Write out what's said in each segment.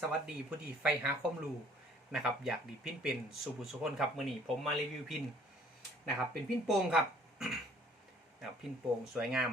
สวัสดีผู้ที่ไฟหาความรู้นะครับ อยากดีพินเป็นสุภุสุคนครับมื่อนี้ผมมารีวิวพินนะครับ เป็นพินโป่งครับนะครับพินโป่งสวยงาม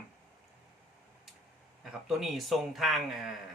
นะครับ ตัวนี้ทรงทางอ่า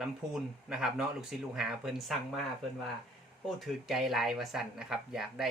ลำพูนนะครับเนาะลูกศิษย์ลูกหาเพิ่นสั่งมาเพิ่นว่าโอ้ถือใจลายวาสันนะครับ อยากได้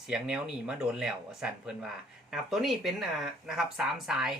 เสียงแนวนี้มาโดนแล้ววสันเพิ่นว่านะครับตัวนี้เป็นอ่านะครับสามสาย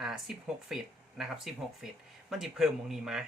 อ่าสิบหกเฟตนะครับสิบหกเฟตมันจะเพิ่มตรงนี้มา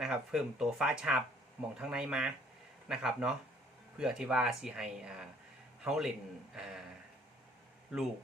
นะครับ เพิ่มตัวฟ้าฉาบมองทางในมานะครับเนาะเพื่อที่ว่าสีให้อ่าเฮาเล่นอ่าลูก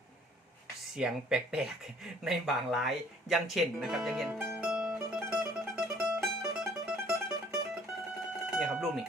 เสียงแปลกๆ ในบางรายอยังเช่นนะครับอยังเช่นเนี่ยครับลูกนี่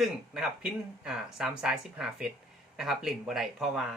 ซึ่งนะครับพินอ่าสามสาย15เฟตนะครับเล่นบ่ได้เพราะว่า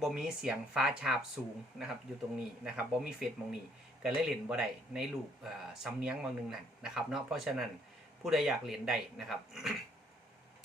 บ่มีเสียงฟ้าชาบสูงนะครับอยู่ตรงนี้นะครับบ่มีเฟตมองนี้ก็เลยเล่นบ่ได้ในลูกอ่าสำเนียงบางหนึ่งนั่นนะครับเนาะเพราะฉะนั้นผู้ใดอยากเล่นได้นะครับ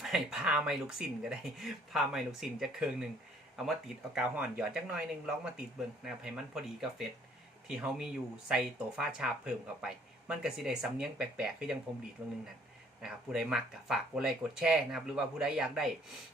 ให้พาไม้ลูกสินก็ได้พาไม้ลูกสินจะเครื่องหนึ่งเอามาติดเอากาวห่อนหยอดจักหน่อยหนึงลองมาติดเบิ่งนะครับให้มันพอดีกับเฟตที่เฮามีอยู่ใส่ตัวฟ้าชาบเพิ่มเข้าไป มันก็สิได้สำเนียงแปลกๆคือยังผมดีดบางหนึงนั่น นะครับผู้ใดมักก็ฝากกดไลค์กดแชร์นะครับหรือว่าผู้ใดอยากได้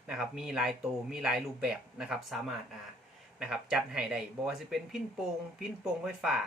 นะครับมีหลายโตวมีหลายรูปแบบนะครับสามารถอ่านะครับจัดให้ได้บ่ว่าจะเป็นพินโปงพินโปงไฟฟ้า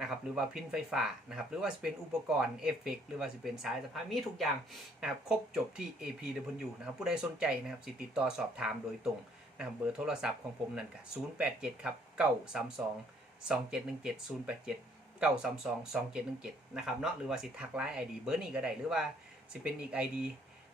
นะครับหรือว่าพินไฟฟ้านะครับหรือว่าจะเป็นอุปกรณ์เอฟเฟกต์หรือว่าจะเป็นสายสะพายมีทุกอย่างนะครับครบจบที่ APW นะครับผู้ใดสนใจนะครับสิติดต่อสอบถามโดยตรงนะครับเบอร์โทรศัพท์ของผมนั่นก็087ครับ932 2717 087 932 2717นะครับเนาะหรือว่าสิทักไลน์ ID เบอร์นี้ก็ได้หรือว่า สิเป็นอีก ID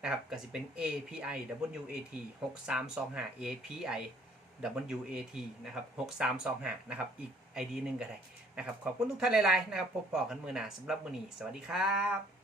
นะครับก็สิเป็น API WAT 6325 API WAT นะครับ6325นะครับอีก ID หนึ่งก็ได้นะครับขอบคุณทุกท่านหลายๆนะครับพบปอกันมือหนาสำหรับมือนี้สวัสดีครับ